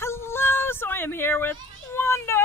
Hello, so I am here with Wanda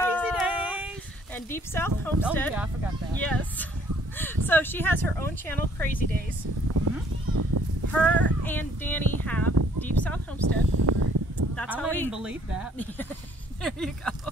Crazy Dazes. and Deep South Homestead. Oh yeah, I forgot that. Yes. So she has her own channel, Crazy Dazes. Mm-hmm. Her and Danny have Deep South Homestead. That's how I how we. believe that. there you go.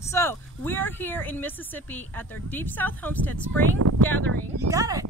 So we are here in Mississippi at their Deep South Homestead Spring Gathering. You got it.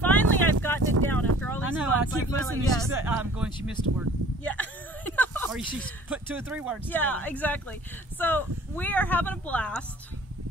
Finally, I've gotten it down after all these months. I know. I keep listening. Yes. She said, "I'm going." She missed a word, Yeah. I know. or she put two or three words. Yeah, together. exactly. So we are having a blast.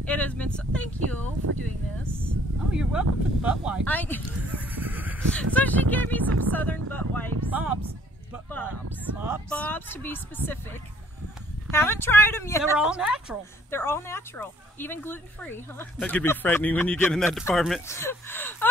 It has been so. Thank you for doing this. Oh, you're welcome for the butt wipe. I. so she gave me some southern butt wipes. Bob's. Butt Bob's. Bob's. Bob's to be specific. Haven't tried them yet. They're all natural. They're all natural, even gluten free, huh? That could be frightening when you get in that department.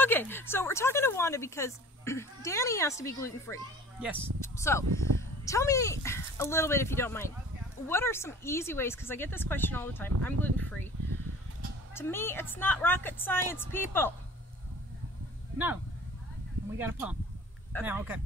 okay, so we're talking to Wanda because Danny has to be gluten free. Yes. So, tell me a little bit if you don't mind. What are some easy ways? Because I get this question all the time. I'm gluten free. To me, it's not rocket science, people. No. We got a pump. Now, okay.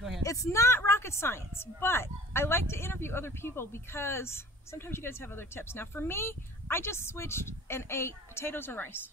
Go ahead. It's not rocket science, but I like to interview other people because sometimes you guys have other tips. Now, for me, I just switched and ate potatoes and rice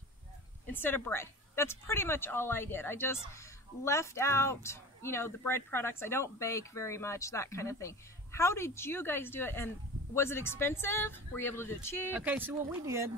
instead of bread. That's pretty much all I did. I just left out, you know, the bread products. I don't bake very much, that kind of mm-hmm. thing. How did you guys do it? And was it expensive? Were you able to do it cheap? Okay, so what we did,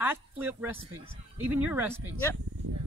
I flip recipes, even your recipes. Yep.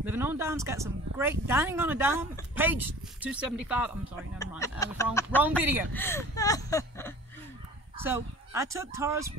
Living on Dime's got some great dining on a dime, page 275. I'm sorry, never mind. I was wrong, wrong video. so I took Tara's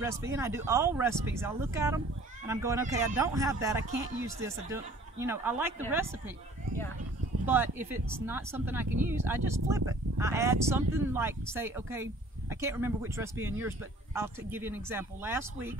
recipe and I do all recipes. I look at them and I'm going, okay, I don't have that. I can't use this. I don't, you know, I like the Yeah. recipe. Yeah. But if it's not something I can use, I just flip it. I add something like, say, okay, I can't remember which recipe in yours, but I'll t- give you an example. Last week,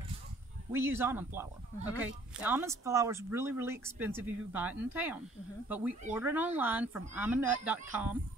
we use almond flour. Mm-hmm. Okay, the almond flour is really, really expensive if you buy it in town. Mm-hmm. But we order it online from almondnut.com.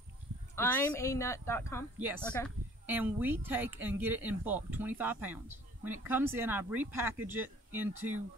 I'm a nut.com. Yes. Okay. And we take and get it in bulk, 25 pounds. When it comes in, I repackage it into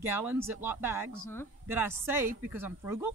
gallon Ziploc bags mm-hmm. that I save because I'm frugal.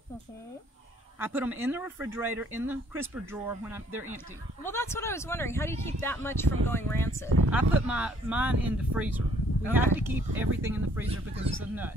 I put them in the refrigerator in the crisper drawer when I'm, they're empty. Well, that's what I was wondering. How do you keep that much from going rancid? I put my mine in the freezer. We have to keep everything in the freezer because it's a nut.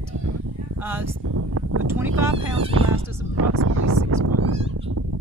Uh, the 25 pounds will last us approximately six months.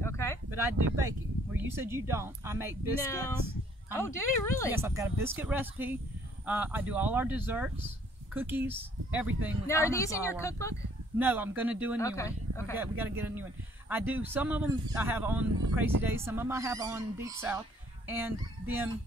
Okay. But I do baking. Where you said you don't, I make biscuits. Oh, I'm- do you really? Yes, I've got a biscuit recipe. Uh, I do all our desserts, cookies, everything. With Now, are these in your cookbook? No, I'm going to do a new Okay, one. We okay. got, we got to get a new one. I do some of them. I have on Crazy Dazes. Some of them I have on Deep South, and then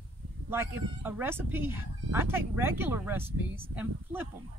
like if a recipe, I take regular recipes and flip them.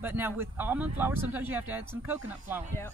But now with almond flour, sometimes you have to add some coconut flour, Yep.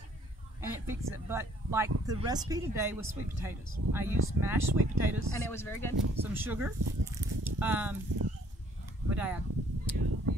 and it fixes it. But like the recipe today was sweet potatoes. I used mashed sweet potatoes, And it was very good. some sugar. Um, what I add?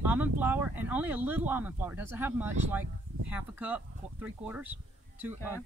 Almond flour and only a little almond flour. It doesn't have much, like half a cup, three quarters, to Okay. a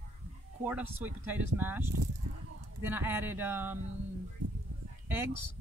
quart of sweet potatoes mashed. Then I added um, eggs,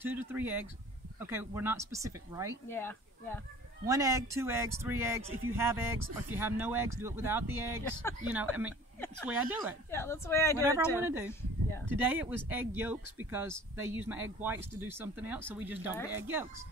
two to three eggs. Okay, we're not specific, right? Yeah. Yeah. One egg, two eggs, three eggs. If you have eggs, or if you have no eggs, do it without the eggs. You know, I mean, that's the way I do it. Yeah, that's the way I do Whatever it I want to do. Yeah. Today it was egg yolks because they use my egg whites to do something else, so we just dumped Okay. the egg yolks.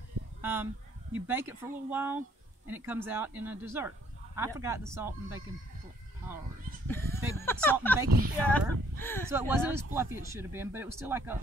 Um, you bake it for a little while, and it comes out in a dessert. I Yep. forgot the salt and baking fl- powder. They- salt and baking Yeah. powder, so it wasn't Yeah. as fluffy as it should have been, but it was still like a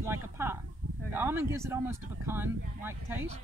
like a pie. Okay. The almond gives it almost a pecan-like taste.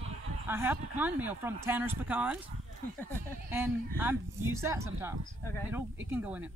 I have pecan meal from Tanner's Pecans, and I use that sometimes. Okay. It'll it can go in it.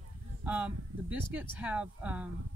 Um, the biscuits have um,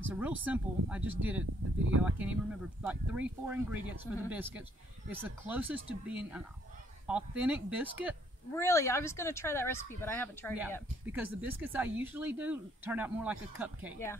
it's a real simple. I just did it the video. I can't even remember like three four ingredients for Mm-hmm. the biscuits. It's the closest to being an authentic biscuit. Really, I was gonna try that recipe, but I haven't tried Yeah. it yet. Because the biscuits I usually do turn out more like a cupcake. Yeah.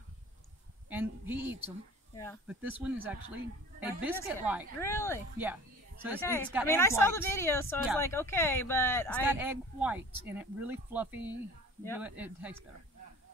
And he eats them, Yeah. but this one is actually a Like biscuit like. Really? Yeah. So it's, Okay. it's got I mean, I saw the video, so I was like, okay, but It's I. got egg whites in it, really fluffy. Yep. Do it, it tastes better.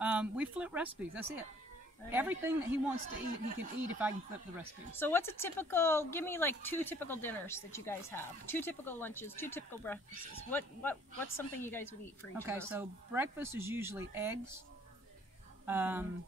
Um, we flip recipes. That's it. Okay. Everything that he wants to eat, he can eat if I can flip the recipe. So what's a typical? Give me like two typical dinners that you guys have. Two typical lunches. Two typical breakfasts. What what what's something you guys would eat for each Okay, so breakfast is usually eggs. Um,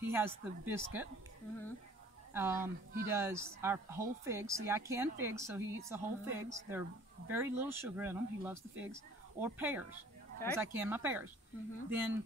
he has the biscuit. Mhm. Um, he does our whole figs. See, I can figs, so he eats the whole figs. They're very little sugar in them. He loves the figs. Or pears, because Okay. I can my pears. Then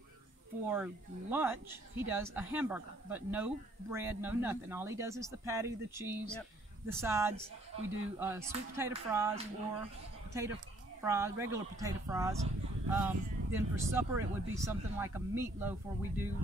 for lunch, he does a hamburger, but no bread, no nothing. All he does is the patty, the cheese, Yep. the sides. We do uh, sweet potato fries or potato fries, regular potato fries. Um, then for supper, it would be something like a meatloaf, where we do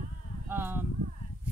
um,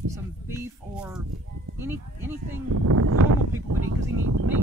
some beef or any anything normal people would eat because he needs meat.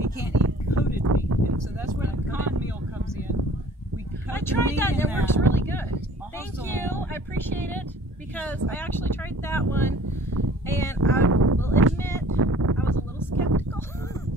He can't eat coated meat, and so that's where the con meal comes in. We coat I the tried meat that and in it works that. really good. Thank Awesome. you. I appreciate it because I actually tried that one and I will admit I was a little skeptical.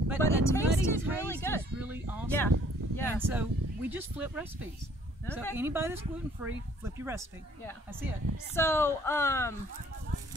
But, the it tasted really good. really awesome. Yeah. Yeah. And so we just flip recipes. So anybody that's gluten free, flip your recipe. Yeah. I see it. So, um,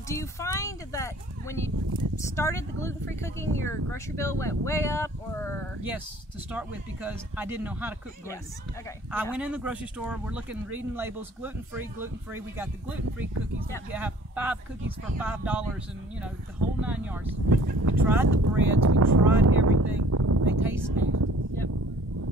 do you find that when you started the gluten-free cooking, your grocery bill went way up, or Yes, to start with because I didn't know how to cook gluten. yes? Okay. I yeah. went in the grocery store. We're looking, reading labels, gluten free, gluten free. We got the gluten free cookies. Yep. You have five cookies for five dollars, and you know the whole nine yards. We tried the breads. We tried everything. They taste bad.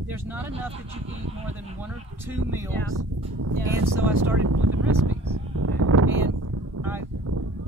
There's not enough that you eat more than one or two meals. Yeah. And so I started flipping recipes, and I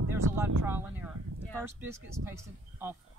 there's a lot of trial and error. The Yeah. first biscuits tasted awful.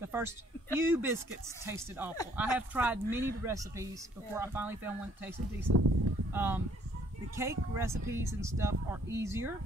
The first few biscuits tasted awful. I have tried many recipes before I finally found one that tasted decent. Um, the cake recipes and stuff are easier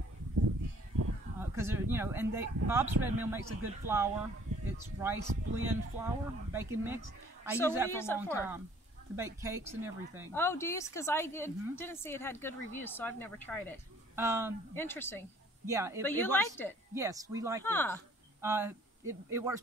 because they're you know, and they Bob's Red Mill makes a good flour. It's rice blend flour, bacon mix. I So use that for you a long for? time to bake cakes and everything. Oh, do you? Because I did Mm-hmm. didn't see it had good reviews, so I've never tried it. Um, Interesting. Yeah, it, But you it liked it? Yes, we liked Huh. it. Uh, it. It works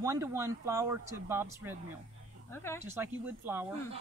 one to one flour to Bob's Red Mill, Okay. just like you would flour. Um,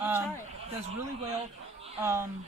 try it. does really well. Um,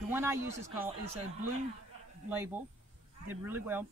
the one I use is called is a blue label. Did really well,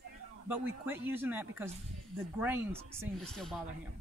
but we quit using that because the grains seem to still bother him.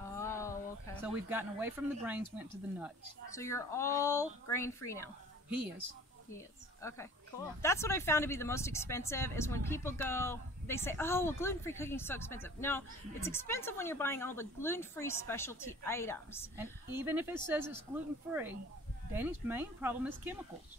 Oh, okay. So, we've gotten away from the grains, went to the nuts. so you're all grain free now. He is. He is. Okay, cool. That's what I found to be the most expensive is when people go, they say, oh, well, gluten free cooking is so expensive. No, it's expensive when you're buying all the gluten free specialty items. And even if it says it's gluten free, Danny's main problem is chemicals.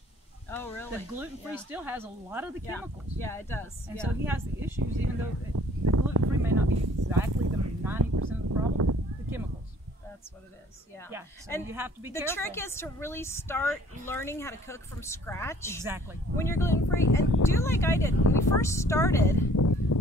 Oh, really? The gluten free Yeah. still has a lot of the chemicals. Yeah, it does. And yeah. so he has the issues, even though it, the gluten free may not be exactly the 90% of the problem, the chemicals. That's what it is. Yeah. Yeah, so and you have to be The careful. trick is to really start learning how to cook from scratch. Exactly. when you're gluten free and do like I did. When we first started,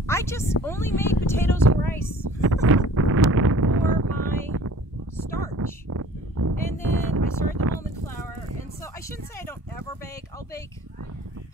I just only made potatoes and rice for my starch. And then I started the almond flour. And so I shouldn't say I don't bake. I'll bake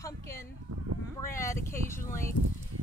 pumpkin bread occasionally,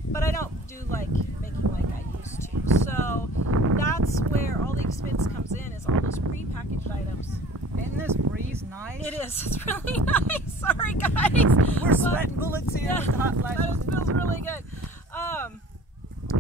but I don't do like baking like I used to. So that's where all the expense comes in is all those prepackaged items. Isn't this breeze nice? It is. It's really nice. Sorry, guys. We're sweating bullets here Yeah, with the hot that feels really good. Um,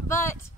but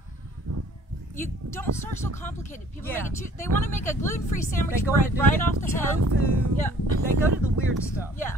you don't start so complicated. People Yeah. make it too. They want to make a gluten-free sandwich bread right off the head. Yeah. They go to the weird stuff. Yeah.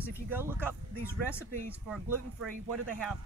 Because if you go look up these recipes for gluten free, what do they have?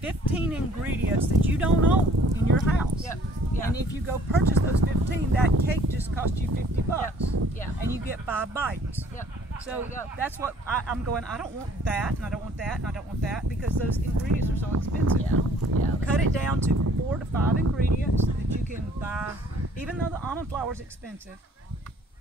15 ingredients that you don't own in your house. Yep. Yeah. And if you go purchase those 15, that cake just cost you 50 bucks. Yeah. And you get five bites. Yep. So There you go. that's what I, I'm going. I don't want that, and I don't want that, and I don't want that because those ingredients are so expensive. Yeah. Yeah. Cut it down to four to five ingredients that you can buy. Even though the almond flour is expensive,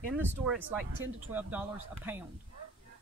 in the store it's like ten to twelve dollars a pound.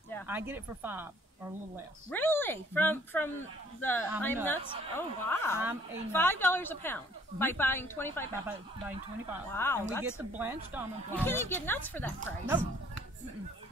Yeah. I get it for five or a little less. Really? From from the I'm I'm nut. nuts? Oh wow. I'm a nut. Five dollars a pound by buying twenty five By pounds. bu- buying twenty-five. Wow, And we get the blanched almond flour. You can't even get nuts for that price. Nope.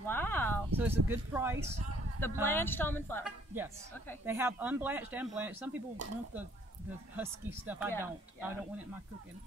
Wow. So it's a good price. The blanched almond flour. Yes. Okay. They have unblanched and blanched. Some people want the, the husky stuff. I Yeah, don't. yeah. I don't want it in my cooking.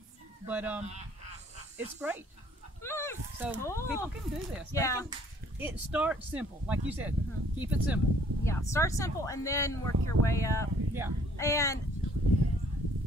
But um, it's great. Mm, So Cool. people can do this. They Yeah. can- it starts simple, like you said. Keep it simple. Yeah. Start simple and then work your way up. Yeah. And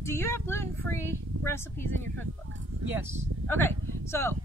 do you have gluten free recipes in your cookbook? Yes. Okay, so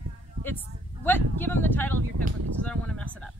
it's what? Give them the title of your cookbook because I don't want to mess it up.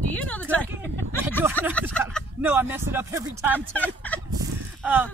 Do you know the title? Do I know the title? No, I mess it up every time too. uh,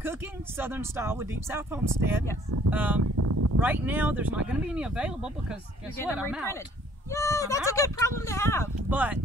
cooking Southern style with Deep South Homestead. Yes. Um, right now, there's not going to be any available because guess what? I'm reprinted. out. Yay, I'm that's a good problem to have. But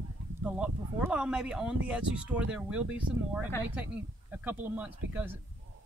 the lo- before long, maybe on the Etsy store, there will be some more. It may take me a couple of months because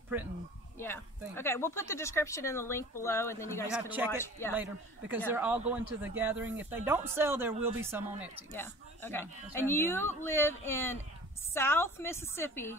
printing. Yeah. Thing. Okay, we'll put the description in the link below, and then you You guys have can to check watch. it yeah. later because Yeah. they're all going to the gathering. If they don't sell, there will be some on Etsy. Yeah. Okay. Yeah, and you doing. live in South Mississippi,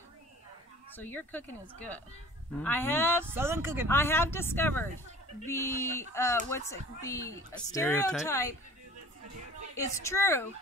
so your cooking is good. I have Southern cooking. I have discovered the uh, what's it the Stereotype. stereotype is true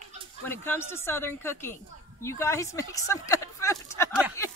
when it comes to Southern cooking. You guys make some good food down Yeah. here.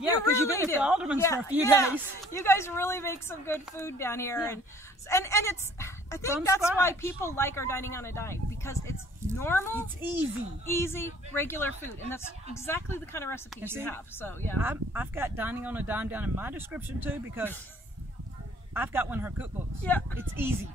Yeah, You 'cause you've been really at the do. Alderman's for a few yeah. days. You guys really make some good food down here, Yeah. and and and it's. I think From that's why people like our dining on a dime because it's normal it's easy. easy, regular food, and that's exactly the kind of recipes And you see, have. So yeah, I'm, I've got dining on a dime down in my description too because I've got one of her cookbooks. Yeah. it's easy,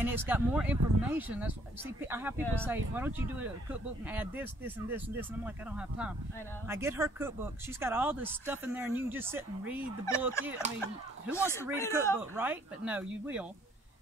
and it's got more information. That's what, see, I have people Yeah. say, "Why don't you do a cookbook and add this, this, and this, and this?" And I'm like, I don't have time. I know. I get her cookbook. She's got all this stuff in there, and you can just sit and read the book. You, I mean, who wants to read a I know. cookbook, right? But no, you will.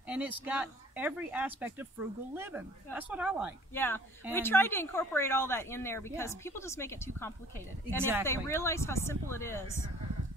And it's got every aspect of frugal living. That's what I like. yeah. we tried to incorporate all that in there because Yeah. people just make it too complicated. Exactly. And if they realize how simple it is,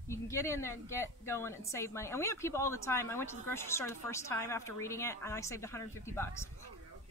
you can get in there and get going and save money. And we have people all the time. I went to the grocery store the first time after reading it, and I saved 150 bucks.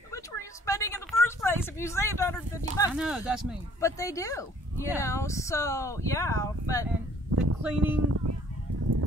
How much were you spending in the first place if you saved 150 bucks? I know that's me. But they do, you Yeah. know. So yeah, but and the cleaning,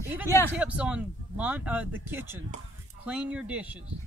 even Yeah. the tips on laun- uh, the kitchen, clean your dishes.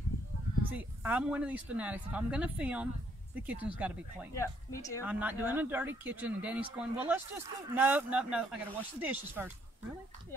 See, I'm one of these fanatics. If I'm going to film, the kitchen's got to be clean. yeah, me too. I'm not doing a dirty kitchen, and Danny's going, well, let's just. No, no, no. I got to wash the dishes first.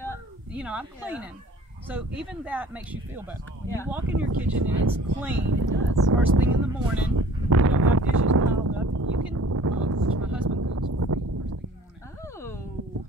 Yeah. You know, I'm cleaning. So even that makes you feel better. When Yeah. you walk in your kitchen and it's clean, It does. first thing in the morning, you don't have dishes piled up. You can cook, which my husband cooks for me first thing in the morning. Oh.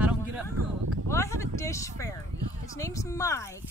I don't get up and cook. Well, I have a dish fairy. His name's Mike.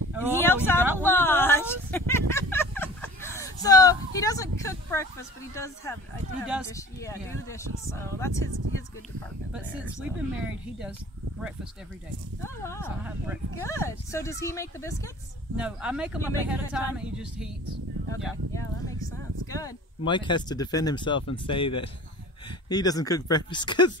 And Oh, he helps out a lot. so he doesn't cook breakfast, but he does have. I do He does, Dish, yeah, yeah. do the dishes. So that's his his good department. But there, since so. we've been married, he does breakfast every day. oh wow, So I have breakfast. good. So does he make the biscuits? No, I make them You up make ahead it of time, time? and he just heats. Okay, Yeah. yeah, that makes sense. Good. Mike has to defend himself and say that he doesn't cook breakfast because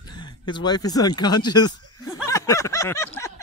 his wife is unconscious.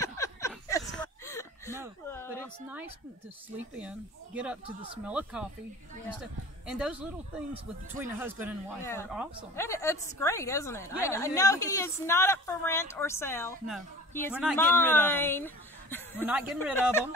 It's nice to sleep in, get up to the smell of coffee Yeah. and stuff. And those little things with between a husband and wife Yeah. are awesome. It, it's great, isn't it? I, Yeah, I you- know he is not up for rent or sale. No, He is we're not mine. getting rid of them. We're not getting rid of them.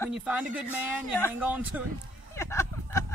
When you find a good man, you hang on to him.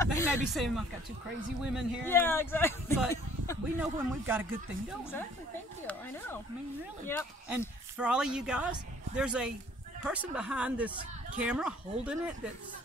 They may be saying, "I've got two crazy women here." Yeah, exactly. but we know when we've got a good thing going. exactly. Thank you. I know. I mean, really. Yep. And for all of you guys, there's a person behind this camera holding it that's,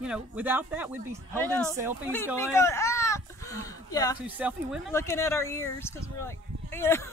you know, without that, we'd be holding selfies We'd be going. ah! Yeah. Like two selfie women. Looking at our ears because we're like, yeah.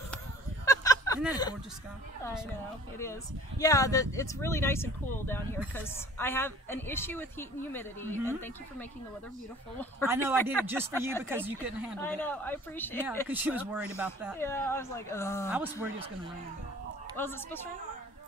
Isn't that a gorgeous guy? I know it is. Yeah, the, it's really nice and cool down here because I have an issue with heat and humidity. And thank you for making the weather beautiful. Mm-hmm. I know I did it just for you because you couldn't handle I it. I know. I appreciate Yeah, it. because she was worried about that. Yeah, I was like, ugh. I was worried it was going to rain, Well, is it supposed to rain?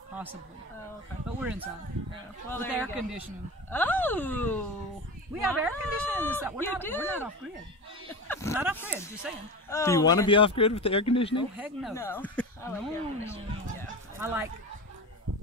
Possibly. Oh, okay. But we're inside Yeah. Well, with air go. conditioning. Oh, We have air conditioning in this. We're You not, do? We're not off grid. not off grid. Just saying. Oh, do you Oh, want to be off grid with the air Oh conditioning? heck no. No, I like No, air no, conditioning. no. Yeah. I like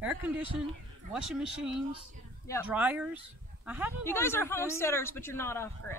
air conditioning, washing machines, Yep. dryers. I have a You guys are laundry homesteaders, but you're not off grid.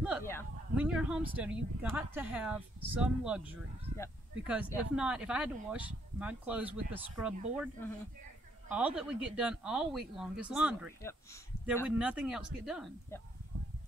Look, Yeah. when you're a homesteader, you've got to have some luxuries. Yep. Because Yep. if not, if I had to wash my clothes with a scrub board, Mhm. all that would get done all week long is laundry. Yep. There Yeah. would nothing else get done. Yep.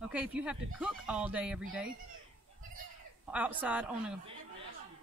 Okay, if you have to cook all day every day outside on a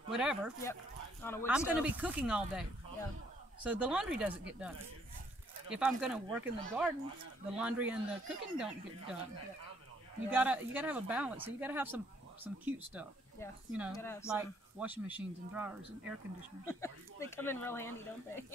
whatever, Yep. On a I'm going to be cooking all day. Yeah. So the laundry doesn't get done. If I'm going to work in the garden, the laundry and the cooking don't get done. You gotta you gotta have a balance. So you gotta have some some cute stuff. Yeah. You know, like some. washing machines and dryers and air conditioners. They come in real handy, don't they?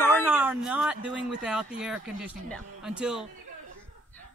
And I are not doing without the air conditioning No. until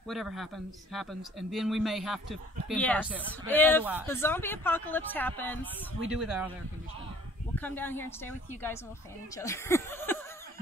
whatever happens happens, and then we may have to fend Yes. ourselves. But If otherwise, the zombie apocalypse happens, we do without air conditioning. we'll come down here and stay with you guys, and we'll fan each other.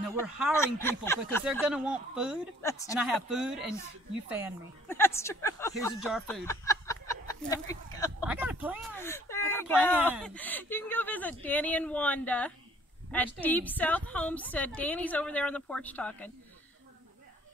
No, we're hiring people because they're gonna want food, That's and I have food, and you fan me. That's true. Here's a jar of food. There you go. I got a plan. There I you got a plan. go. You can go visit Danny and Wanda Where's at Danny? Deep South Homestead. Danny's over there on the porch talking.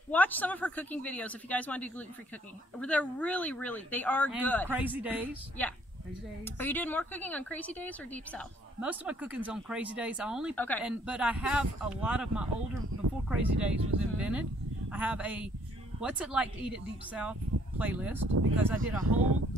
Watch some of her cooking videos if you guys want to do gluten-free cooking. They're really, really, they are And good. crazy days. yeah. Crazy days. Are you doing more cooking on Crazy Dazes or Deep South? Most of my cooking's on Crazy Dazes. I only Okay. and but I have a lot of my older before Crazy Dazes was mm-hmm. invented. I have a What's It Like to Eat at Deep South playlist because I did a whole.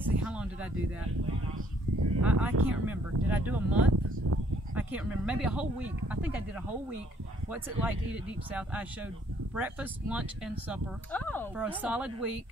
Let's see, how long did I do that? I, I can't remember. Did I do a month? I can't remember. Maybe a whole week. I think I did a whole week. What's it like to eat at Deep South? I showed breakfast, lunch, and supper Oh, for a cool. solid week.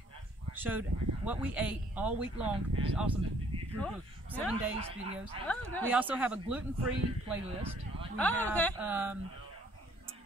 Showed what we ate all week long. It's awesome. Cool. Seven Yeah. days videos. Oh. We also have a gluten-free playlist. We Oh, have, okay. um,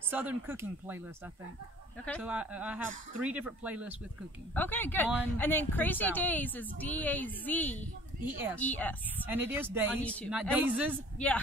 Southern cooking playlist, I think. Okay. So I, I have three different playlists with cooking. Okay, good. on and then Crazy Dazes is D A Z E S. E S. And it is days, not And- dazes. Yeah.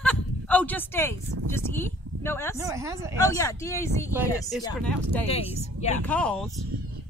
oh, just days. Just E? No S? No, it has a Oh yeah, D A Z E S. but it- it's yeah. pronounced days. Days, yeah. Because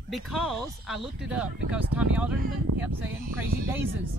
because I looked it up because Tommy Alderman kept saying crazy dazes.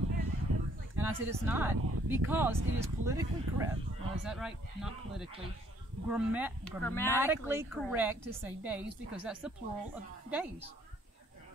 And I said it's not because it is politically correct. Well, is that right? Not politically. Gramma- grammatically correct. to say days because that's the plural of days.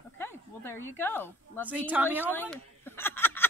Okay, well there you go. Love See Tommy Alderman?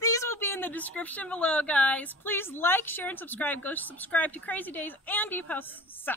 These will be in the description below, guys. Please like, share, and subscribe. Go subscribe to Crazy Dazes and Deep House South,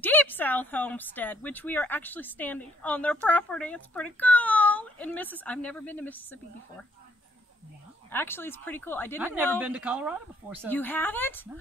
Deep South Homestead, which we are actually standing on their property. It's pretty cool in Missis. I've never been to Mississippi before. Actually, it's pretty cool. I didn't. I've never been to Colorado before, so You haven't?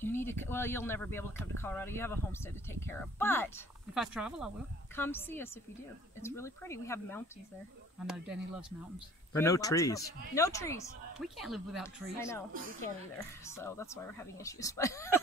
You need to. Well, you'll never be able to come to Colorado. You have a homestead to take care of. Mm-hmm. But if I travel, I will. come see us if you do. It's mm-hmm. really pretty. We have mountains there. I know Danny loves mountains. But no have lots of trees. No trees. We can't live without trees. I know we can't either, so that's why we're having issues. But all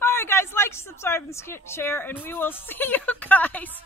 right, guys, like, subscribe, and share, and we will see you guys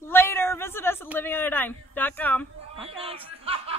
later. Visit us at livingonadime.com. Bye, guys.